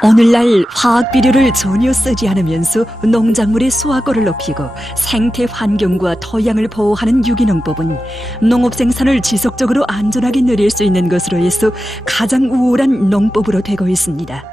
오늘날 화학 비료를 전혀 쓰지 않으면서 농작물의 수확거를 높이고 생태 환경과 토양을 보호하는 유기농법은 농업 생산을 지속적으로 안전하게 누릴 수 있는 것으로 해서 가장 우월한 농법으로 되고 있습니다.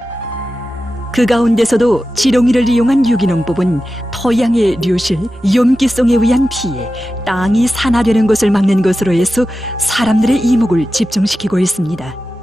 그 가운데서도 지렁이를 이용한 유기농법은 토양의 류실, 염기성에 의한 피해, 땅이 산화되는 것을 막는 것으로 해서 사람들의 이목을 집중시키고 있습니다.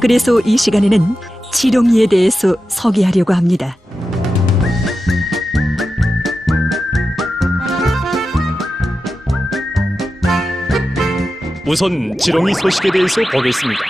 그래서 이 시간에는 지렁이에 대해서 소개하려고 합니다. 우선 지렁이 소식에 대해서 보겠습니다.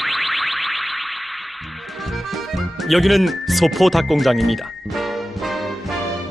여기는 소포 닭 공장입니다.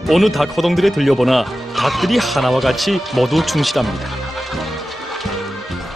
어느 닭 호동들에 들려보나 닭들이 하나와 같이 모두 충실합니다.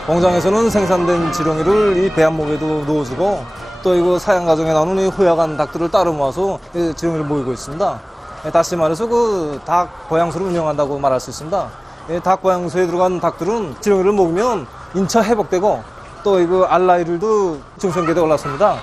공장에서는 생산된 지렁이를 이 배합목에도 넣어주고 또 이거 사양 과정에 나오는 이 호약한 닭들을 따로 모아서 이 지렁이를 모이고 있습니다. 예, 다시 말해서 그닭 고양소를 운영한다고 말할 수 있습니다. 이닭 고양소에 들어간 닭들은 지렁이를 먹으면 인차 회복되고 또 이거 알라이들도 중성계에 올랐습니다.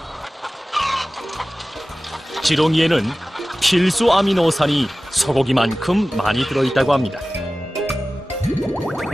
지렁이에는 필수 아미노산이 소고기만큼 많이 들어있다고 합니다.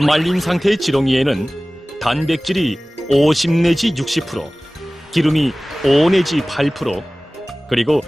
말린 상태의 지렁이에는 단백질이 50 내지 60%, 기름이 5 내지 8%, 그리고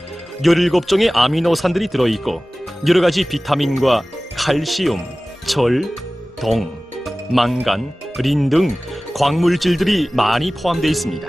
17종의 아미노산들이 들어있고 여러 가지 비타민과 칼슘, 철, 동, 망간, 린 등 광물질들이 많이 포함되어 있습니다.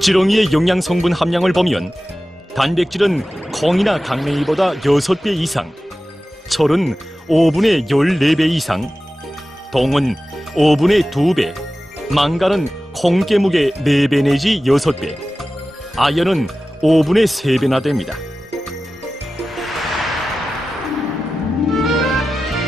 지렁이의 영양 성분 함량을 보면 단백질은 콩이나 강냉이보다 6배 이상, 철은 5분의 14배 이상, 동은 5분의 2배, 망간은 콩깨묵의 4배 내지 6배, 아연은 5분의 3배나 됩니다.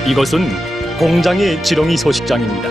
이것은 공장의 지렁이 소식장입니다.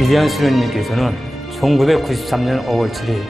위대한 수련님께서는 1993년 5월 7일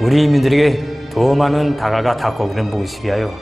우리 인민들에게 더 많은 다가가 닭고기를 먹으시기 위하여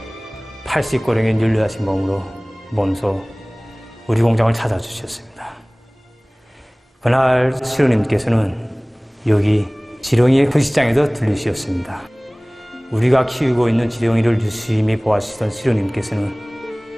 80고령의 윤리하신 몸으로 몸소 우리 공장을 찾아주셨습니다. 그날 수련님께서는 여기 지렁이의 구시장에도 들리셨습니다. 우리가 키우고 있는 지렁이를 유심히 보아주시던 수련님께서는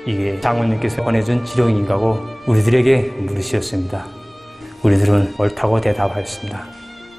이게 장모님께서 보내준 지렁이인가고 우리들에게 물으셨습니다. 우리들은 옳다고 대답하였습니다.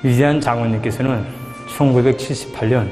위대한 장모님께서는 1978년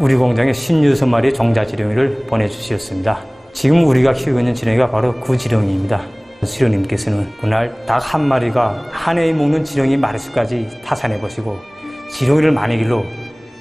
우리 공장에 16마리의 종자 지렁이를 보내주셨습니다. 지금 우리가 키우고 있는 지렁이가 바로 그 지렁이입니다. 수련님께서는 그날 닭 한 마리가 한 해에 먹는 지렁이 마리수까지 타산해 보시고 지렁이를 많이 길러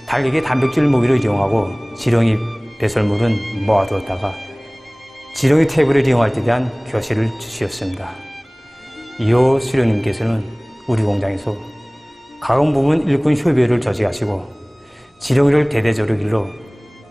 닭에게 단백질 먹이로 이용하고 지렁이 배설물은 모아두었다가 지렁이 테이블을 이용할 때 대한 교실을 주시었습니다. 이호 수련님께서는 우리 공장에서 가공 부분 일꾼 휴배를 저지하시고 지렁이를 대대적으로 길러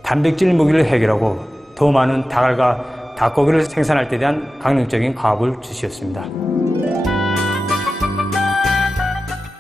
단백질 먹이를 해결하고 더 많은 닭알과 닭고기를 생산할 때 대한 강력적인 과업을 주시었습니다.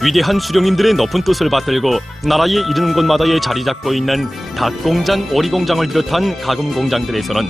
위대한 수령님들의 높은 뜻을 받들고 나라에 이르는 곳마다에 자리 잡고 있는 닭공장, 오리공장을 비롯한 가금 공장들에서는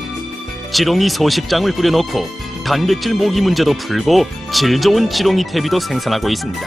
지렁이 소식장을 꾸려놓고 단백질 모기 문제도 풀고 질 좋은 지렁이 퇴비도 생산하고 있습니다.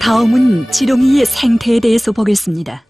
다음은 지렁이의 생태에 대해서 보겠습니다.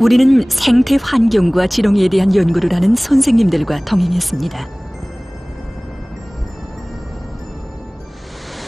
우리는 생태 환경과 지렁이에 대한 연구를 하는 선생님들과 동행했습니다.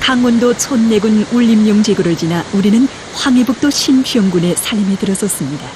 강원도 촌내군 울림용 지구를 지나 우리는 황해북도 신평군의 산림에 들어섰습니다.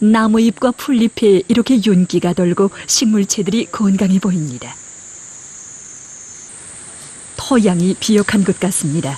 나무잎과 풀잎에 이렇게 윤기가 돌고 식물체들이 건강해 보입니다. 토양이 비옥한 것 같습니다.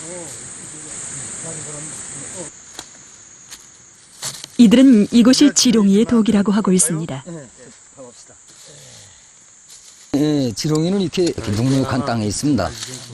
이들은 이곳이 지렁이의 독이라고 하고 있습니다. 예, 지렁이는 이렇게, 이렇게 눅눅한 땅에 있습니다.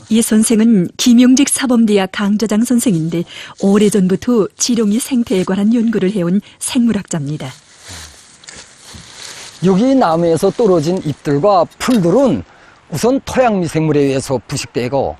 이 선생은 김용직 사범대학 강좌장 선생인데 오래전부터 지렁이 생태에 관한 연구를 해온 생물학자입니다. 여기 나무에서 떨어진 잎들과 풀들은 우선 토양 미 생물에 의해서 부식되고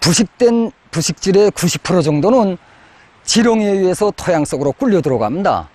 부식된 부식질의 90% 정도는 지렁이에 의해서 토양 속으로 끌려 들어갑니다.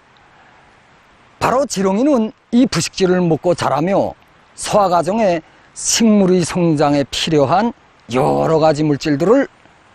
바로 지렁이는 이 부식질을 먹고 자라며 소화 과정에 식물의 성장에 필요한 여러 가지 물질들을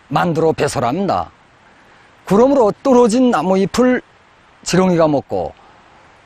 만들어 배설합니다. 그러므로 떨어진 나무 잎을 지렁이가 먹고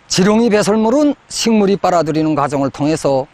지렁이 배설물은 식물이 빨아들이는 과정을 통해서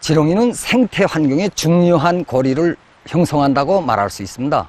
지렁이는 생태 환경에 중요한 거리를 형성한다고 말할 수 있습니다.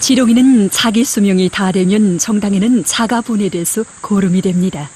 지렁이는 자기 수명이 다 되면 정당에는 자가 분해돼서 고름이 됩니다.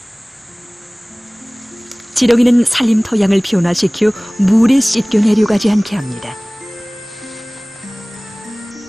지렁이는 산림 토양을 변화시켜 물에 씻겨 내려가지 않게 합니다.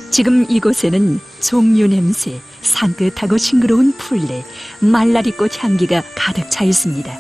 지금 이곳에는 종류 냄새, 산뜻하고 싱그러운 풀레, 말라리꽃 향기가 가득 차 있습니다.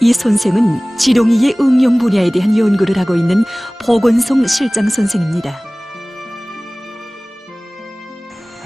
이 선생은 지렁이의 응용 분야에 대한 연구를 하고 있는 보건송 실장 선생입니다.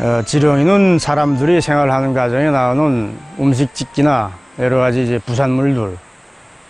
어, 지렁이는 사람들이 생활하는 과정에 나오는 음식 짓기나 여러 가지 이제 부산물들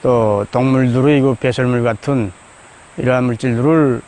또 동물들의 그 배설물 같은 이러한 물질들을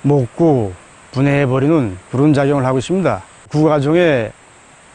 먹고 분해해버리는 그런 작용을 하고 있습니다. 그 과정에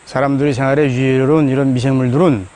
사람들이 생활에 유해로운 이런 미생물들은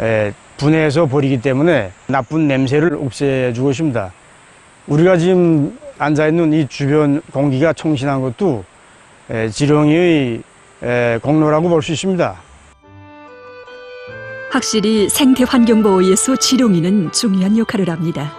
에, 분해해서 버리기 때문에 나쁜 냄새를 없애주고 있습니다. 우리가 지금 앉아있는 이 주변 공기가 청신한 것도 에, 지렁이의 에, 공로라고 볼 수 있습니다. 확실히 생태 환경 보호에서 지렁이는 중요한 역할을 합니다.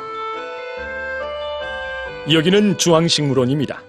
여기는 중앙식물원입니다.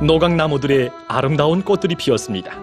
노각나무들의 아름다운 꽃들이 피었습니다.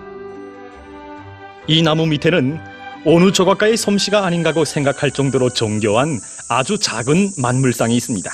이 나무 밑에는 어느 조각가의 솜씨가 아닌가고 생각할 정도로 정교한 아주 작은 만물상이 있습니다.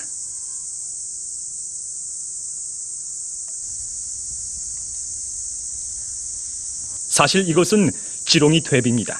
사실 이것은 지렁이 퇴비입니다.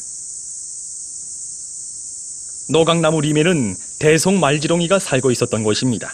노각나무 림에는 대성 말지렁이가 살고 있었던 곳입니다.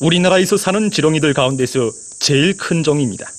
우리나라에서 사는 지렁이들 가운데서 제일 큰 종입니다.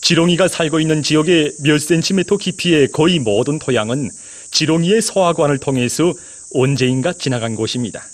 지렁이가 살고 있는 지역의 몇 센티미터 깊이의 거의 모든 토양은 지렁이의 소화관을 통해서 언제인가 지나간 곳입니다.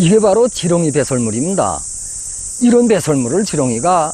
이게 바로 지렁이 배설물입니다. 이런 배설물을 지렁이가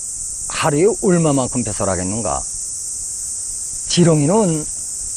하루에 얼마만큼 배설하겠는가? 지렁이는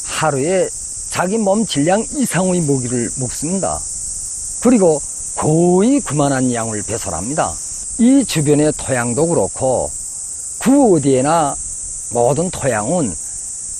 하루에 자기 몸 질량 이상의 모기를 먹습니다. 그리고 거의 그만한 양을 배설합니다. 이 주변의 토양도 그렇고 그 어디에나 모든 토양은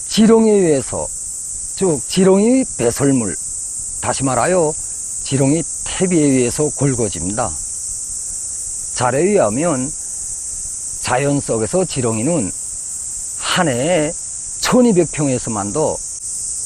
지렁이에 의해서 즉 지렁이 배설물 다시 말하여 지렁이 퇴비에 의해서 굵어집니다. 자료에 의하면 자연 속에서 지렁이는 한 해에 1200평에서만도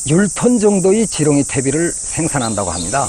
10톤 정도의 지렁이 퇴비를 생산한다고 합니다.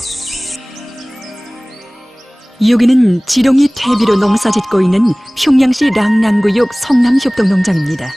여기는 지렁이 퇴비로 농사짓고 있는 평양시 랑난구역 성남협동농장입니다.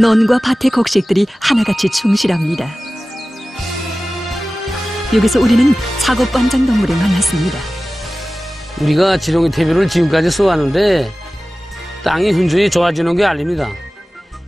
논과 밭의 곡식들이 하나같이 충실합니다. 여기서 우리는 작업 반장 동물을 만났습니다. 우리가 지렁이 퇴비를 지금까지 써왔는데 땅이 흔적이 좋아지는 게 아닙니다.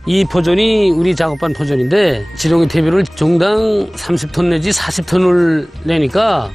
이 포전이 우리 작업반 포전인데 지렁이 퇴비를 정당 30톤 내지 40톤을 내니까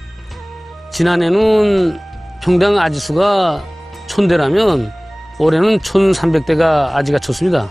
지난해는 평당 아지수가 천대라면 올해는 1300대가 아지가 쳤습니다.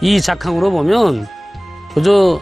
이 작황으로 보면 그저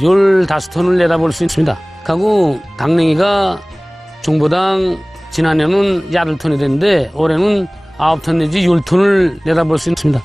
15톤을 내다볼 수 있습니다. 하고 강냉이가 정보당 지난해는 8톤이 됐는데 올해는 9톤 내지 10톤을 내다볼 수 있습니다.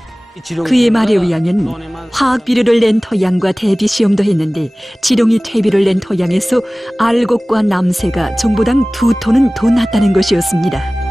그의 말에 의하면 화학 비료를 낸 토양과 대비 시험도 했는데 지렁이 퇴비를 낸 토양에서 알곡과 남새가 정보당 두 톤은 더 낫다는 것이었습니다.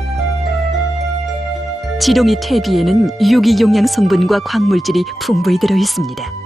지렁이 퇴비에는 유기 용량 성분과 광물질이 풍부히 들어 있습니다.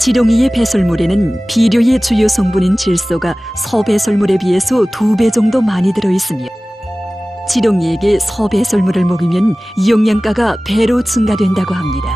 지렁이의 배설물에는 비료의 주요 성분인 질소가 소배설물에 비해서 두 배 정도 많이 들어 있으며 지렁이에게 소배설물을 먹이면 영양가가 배로 증가된다고 합니다.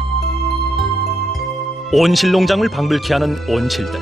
온실 농장을 방불케 하는 온실들,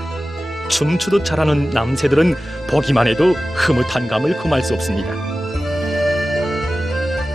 춤추듯 자라는 남새들은 보기만 해도 흐뭇한 감을 금할 수 없습니다.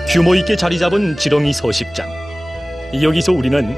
규모 있게 자리 잡은 지렁이 서식장. 여기서 우리는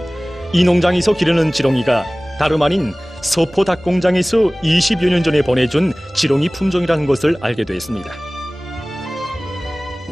이 농장에서 기르는 지렁이가 다름 아닌 서포 닭 공장에서 20여 년 전에 보내준 지렁이 품종이라는 것을 알게 됐습니다.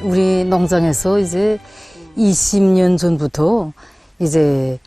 우리 농장에서 이제 20년 전부터 이제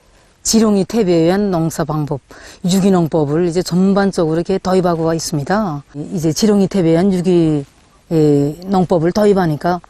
지렁이 퇴비에 의한 농사 방법, 유기농법을 이제 전반적으로 이렇게 도입하고 있습니다. 이제 지렁이 퇴비에 의한 유기 예, 농법을 도입하니까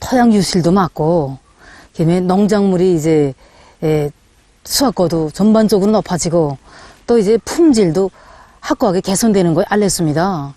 토양 유실도 맞고, 그다음에 농작물이 이제 예, 수확고도 전반적으로 높아지고, 또 이제 품질도 확고하게 개선되는 걸 알렸습니다.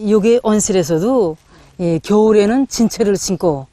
요게 온실에서도 예, 겨울에는 진채를 심고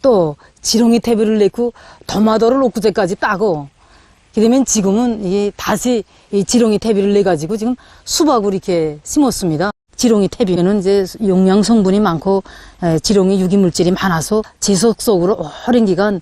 또 지렁이 퇴비를 내고 토마토를 엊그제까지 따고 그러면 지금은 이 다시 이 지렁이 퇴비를 내 가지고 지금 수박을 이렇게 심었습니다. 지렁이 퇴비에는 이제 용량 성분이 많고 에, 지렁이 유기 물질이 많아서 지속 속으로 오랜 기간 에,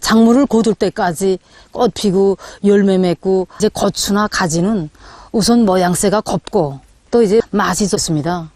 작물을 거둘 때까지 꽃 피고 열매 맺고 이제 고추나 가지는 우선 모양새가 곱고 또 이제 맛이 좋습니다.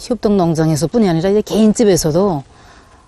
협동 농장에서 뿐이 아니라 이제 개인집에서도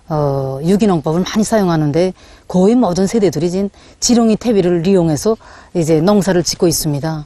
어, 유기농법을 많이 사용하는데 거의 모든 세대들이 지금 지렁이 퇴비를 이용해서 이제 농사를 짓고 있습니다.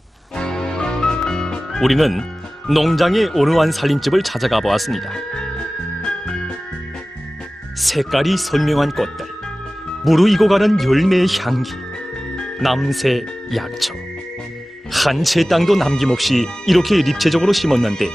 우리는 농장의 온화한 살림집을 찾아가 보았습니다. 색깔이 선명한 꽃들, 무르익어가는 열매의 향기, 남새, 약초. 한 채 땅도 남김없이 이렇게 입체적으로 심었는데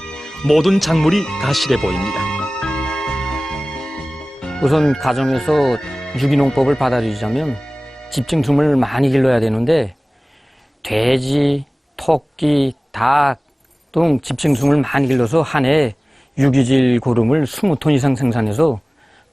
모든 작물이 가실해 보입니다. 우선 가정에서 유기농법을 받아들이자면 집중tum을 많이 길러야 되는데 돼지, 토끼, 닭 등 집중tum을 많이 길러서 한 해에 유기질 고름을 20톤 이상 생산해서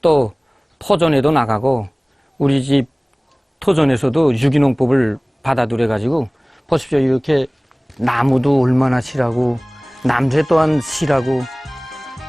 또 토전에도 나가고 우리 집 토전에서도 유기농법을 받아들여 가지고 보십시오 이렇게 나무도 얼마나 실하고 남새 또한 실하고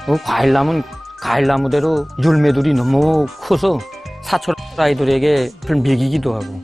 어, 과일나무는 과일나무대로 열매들이 너무 커서 사촌 아이들에게 별 먹이기도 하고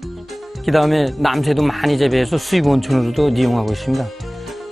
그 다음에 남새도 많이 재배해서 수익 원천으로도 이용하고 있습니다.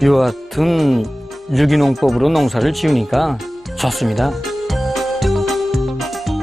이와 같은 유기농법으로 농사를 지으니까 좋습니다.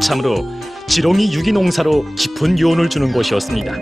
참으로 지렁이 유기농사로 깊은 요원을 주는 곳이었습니다.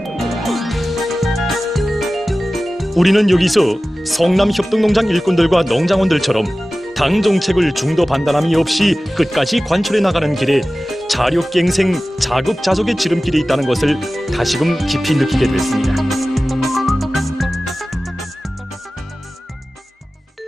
우리는 여기서 성남 협동농장 일꾼들과 농장원들처럼 당 정책을 중도 반단함이 없이 끝까지 관철해 나가는 길에 자력갱생 자급자족의 지름길이 있다는 것을 다시금 깊이 느끼게 됐습니다.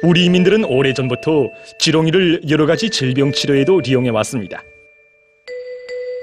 우리 이민들은 오래전부터 지렁이를 여러 가지 질병 치료에도 이용해 왔습니다.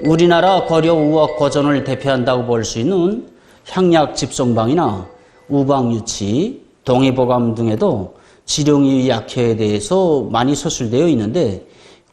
우리나라 고려 우학 고전을 대표한다고 볼 수 있는 향약 집송방이나 우방유치, 동해보감 등에도 지렁이 약효에 대해서 많이 서술되어 있는데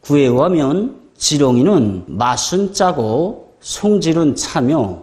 구에 의하면 지렁이는 맛은 짜고 성질은 차며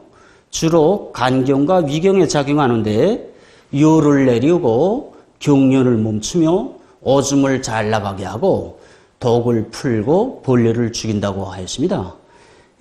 주로 간경과 위경에 작용하는데 요를 내리우고 경련을 멈추며 오줌을 잘 나가게 하고 독을 풀고 벌레를 죽인다고 하였습니다.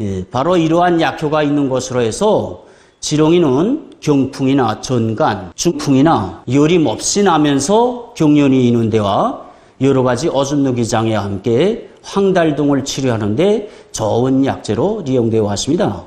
예, 바로 이러한 약효가 있는 것으로 해서 지렁이는 경풍이나 전간, 중풍이나 열임 없이 나면서 경련이 있는 데와 여러 가지 오줌 누기 장애와 함께 황달 등을 치료하는데 좋은 약재로 이용되어 왔습니다.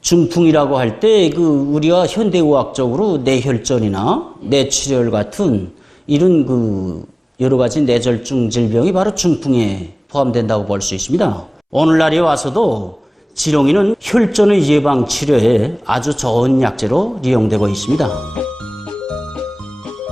중풍이라고 할 때 그 우리가 현대의학적으로 뇌혈전이나 뇌출혈 같은 이런 그 여러 가지 뇌졸중 질병이 바로 중풍에 포함된다고 볼 수 있습니다. 오늘날에 와서도 지렁이는 혈전의 예방 치료에 아주 좋은 약재로 이용되고 있습니다.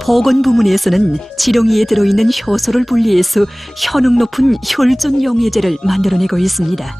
보건 부문에서는 지렁이에 들어있는 효소를 분리해서 효능 높은 혈전 용해제를 만들어내고 있습니다.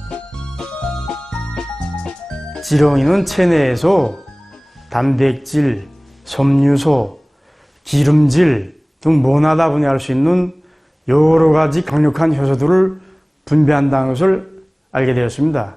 지렁이는 체내에서 단백질, 섬유소, 기름질 등 모나다 분해할 수 있는 여러 가지 강력한 효소들을 분배한다는 것을 알게 되었습니다.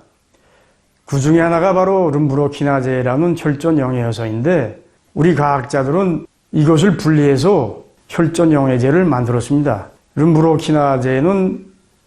그 중에 하나가 바로 룸브로키나제라는 혈전 영해 효소인데 우리 과학자들은 이것을 분리해서 혈전 영해제를 만들었습니다. 룸브로키나제는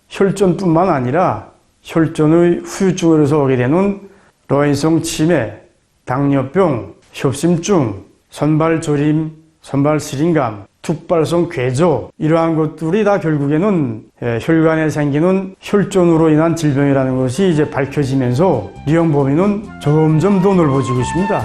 혈전뿐만 아니라 혈전의 후유증으로서 오게 되는 로인성 치매, 당뇨병, 협심증, 선발조림, 선발시린감, 툭발성 괴조 이러한 것들이 다 결국에는 예, 혈관에 생기는 혈전으로 인한 질병이라는 것이 이제 밝혀지면서 이용 범위는 점점 더 넓어지고 있습니다.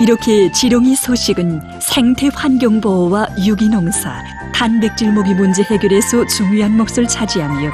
이렇게 지렁이 소식은 생태 환경 보호와 유기농사, 단백질 모기 문제 해결에서 중요한 몫을 차지하며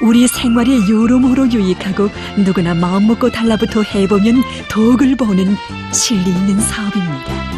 우리 생활에 여러모로 유익하고 누구나 마음먹고 달라붙어 해보면 덕을 보는 실리 있는 사업입니다.